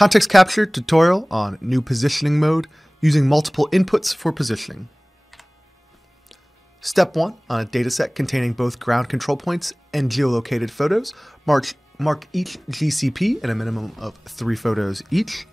ContextCapture tutorial on new positioning mode using multiple inputs for positioning. Step 1 on a dataset containing both ground control points and geolocated photos, mark, mark each GCP in a minimum of three photos each.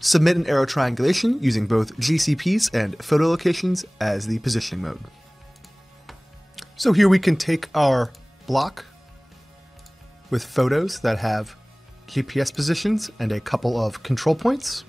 Submit an aerotriangulation using both GCPs and photo locations as the positioning mode. So here we can take our block with photos that have GPS positions and a couple of control points.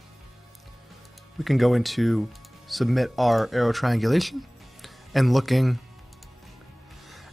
We can go into submit our aerotriangulation and looking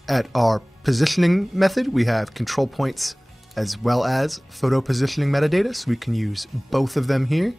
at our positioning method, we have control points as well as photo positioning metadata, so we can use both of them here.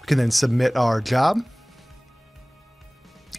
We can then submit our job.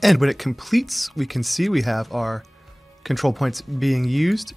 And when it completes, we can see we have our control points being used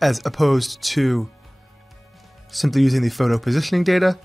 as opposed to simply using the photo positioning data.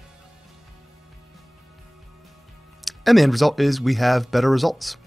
And the end result is we have better results.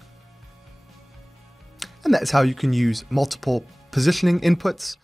And that's how you can use multiple positioning inputs